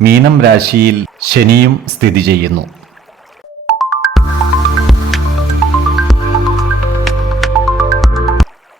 മീനം രാശിയിൽ ശനിയും സ്ഥിതി ചെയ്യുന്നു.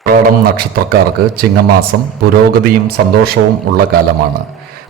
ഓടം നക്ഷത്രക്കാർക്ക് ചിങ്ങമാസം പുരോഗതിയും സന്തോഷവും ഉള്ള കാലമാണ്.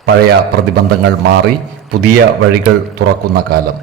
പഴയ പ്രതിബന്ധങ്ങൾ മാറി പുതിയ വഴികൾ തുറക്കുന്ന കാലം.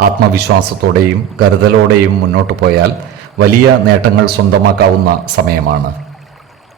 ആത്മവിശ്വാസത്തോടെയും കരുതലോടെയും മുന്നോട്ട് പോയാൽ വലിയ നേട്ടങ്ങൾ സ്വന്തമാക്കാവുന്ന സമയമാണ്.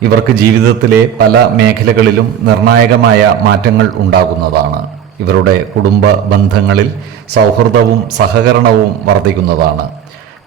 ഇവർക്ക് ജീവിതത്തിലെ പല മേഖലകളിലും നിർണായകമായ മാറ്റങ്ങൾ ഉണ്ടാകുന്നതാണ്. ഇവരുടെ കുടുംബ ബന്ധങ്ങളിൽ സൗഹൃദവും സഹകരണവും വർദ്ധിക്കുന്നതാണ്.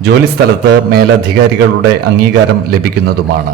ജോലിസ്ഥലത്ത് മേലധികാരികളുടെ അംഗീകാരം ലഭിക്കുന്നതുമാണ്.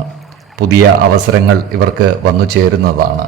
പുതിയ അവസരങ്ങൾ ഇവർക്ക് വന്നു ചേരുന്നതാണ്.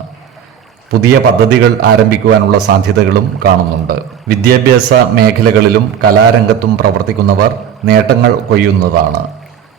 പുതിയ പദ്ധതികൾ ആരംഭിക്കുവാനുള്ള സാധ്യതകളും കാണുന്നുണ്ട്. വിദ്യാഭ്യാസ മേഖലകളിലും കലാരംഗത്തും പ്രവർത്തിക്കുന്നവർ നേട്ടങ്ങൾ കൊയ്യുന്നതാണ്.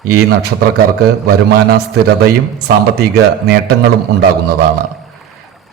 ഈ നക്ഷത്രക്കാർക്ക് വരുമാന സ്ഥിരതയും സാമ്പത്തിക നേട്ടങ്ങളും ഉണ്ടാകുന്നതാണ്.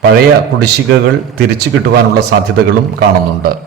പഴയ കുടിശ്ശികകൾ തിരിച്ചു കിട്ടുവാനുള്ള സാധ്യതകളും കാണുന്നുണ്ട്.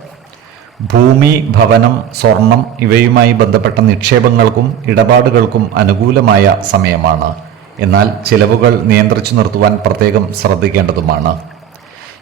ഭൂമി ഭവനം സ്വർണം ഇവയുമായി ബന്ധപ്പെട്ട നിക്ഷേപങ്ങൾക്കും ഇടപാടുകൾക്കും അനുകൂലമായ സമയമാണ്. എന്നാൽ ചിലവുകൾ നിയന്ത്രിച്ചു നിർത്തുവാൻ പ്രത്യേകം ശ്രദ്ധിക്കേണ്ടതുമാണ്.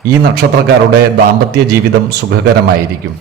ഈ നക്ഷത്രക്കാരുടെ ദാമ്പത്യ ജീവിതം സുഖകരമായിരിക്കും.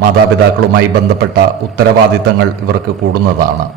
മാതാപിതാക്കളുമായി ബന്ധപ്പെട്ട ഉത്തരവാദിത്തങ്ങൾ ഇവർക്ക് കൂടുന്നതാണ്.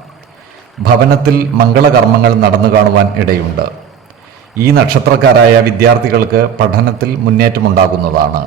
ഭവനത്തിൽ മംഗളകർമ്മങ്ങൾ നടന്നു കാണുവാൻ ഇടയുണ്ട്. ഈ നക്ഷത്രക്കാരായ വിദ്യാർത്ഥികൾക്ക് പഠനത്തിൽ മുന്നേറ്റമുണ്ടാകുന്നതാണ്.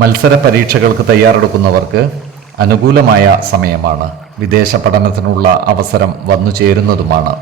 മത്സര പരീക്ഷകൾക്ക് തയ്യാറെടുക്കുന്നവർക്ക് അനുകൂലമായ സമയമാണ്. വിദേശ പഠനത്തിനുള്ള അവസരം വന്നു ചേരുന്നതുമാണ്.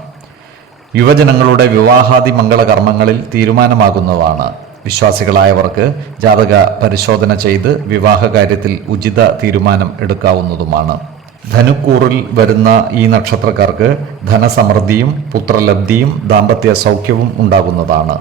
യുവജനങ്ങളുടെ വിവാഹാദി മംഗളകർമ്മങ്ങളിൽ തീരുമാനമാകുന്നതാണ്. വിശ്വാസികളായവർക്ക് ജാതക പരിശോധന ചെയ്ത് വിവാഹ കാര്യത്തിൽ ഉചിത തീരുമാനം എടുക്കാവുന്നതുമാണ്. ധനുക്കൂറിൽ വരുന്ന ഈ നക്ഷത്രക്കാർക്ക് ധനസമൃദ്ധിയും പുത്രലബ്ധിയും ദാമ്പത്യ സൗഖ്യവും ഉണ്ടാകുന്നതാണ്.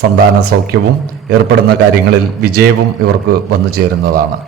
സന്താന സൗഖ്യവും ഏർപ്പെടുന്ന കാര്യങ്ങളിൽ വിജയവും ഇവർക്ക് വന്നു ചേരുന്നതാണ്.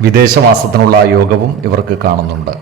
വിദേശവാസത്തിനുള്ള യോഗവും ഇവർക്ക് കാണുന്നുണ്ട്.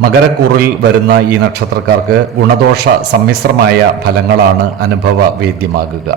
മകരക്കൂറിൽ വരുന്ന ഈ നക്ഷത്രക്കാർക്ക് ഗുണദോഷ സമ്മിശ്രമായ ഫലങ്ങളാണ് അനുഭവ വേദ്യമാകുക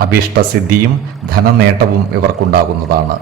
അഭീഷ്ടസിദ്ധിയും ധനനേട്ടവും ഇവർക്കുണ്ടാകുന്നതാണ്.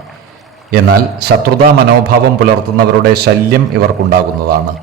എന്നാൽ ശത്രുതാ മനോഭാവം പുലർത്തുന്നവരുടെ ശല്യം ഇവർക്കുണ്ടാകുന്നതാണ്.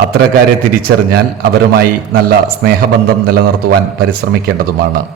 അത്തരക്കാരെ തിരിച്ചറിഞ്ഞാൽ അവരുമായി നല്ല സ്നേഹബന്ധം നിലനിർത്തുവാൻ പരിശ്രമിക്കേണ്ടതുമാണ്.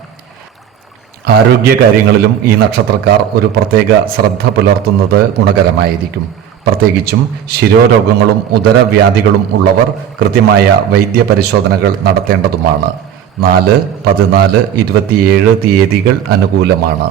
ആരോഗ്യകാര്യങ്ങളിലും ഈ നക്ഷത്രക്കാർ ഒരു പ്രത്യേക ശ്രദ്ധ പുലർത്തുന്നത് ഗുണകരമായിരിക്കും. പ്രത്യേകിച്ചും ശിരോരോഗങ്ങളും ഉദരവ്യാധികളും ഉള്ളവർ കൃത്യമായ വൈദ്യ പരിശോധനകൾ നടത്തേണ്ടതുമാണ്. നാല് പതിനാല് ഇരുപത്തിയേഴ് തീയതികൾ അനുകൂലമാണ്.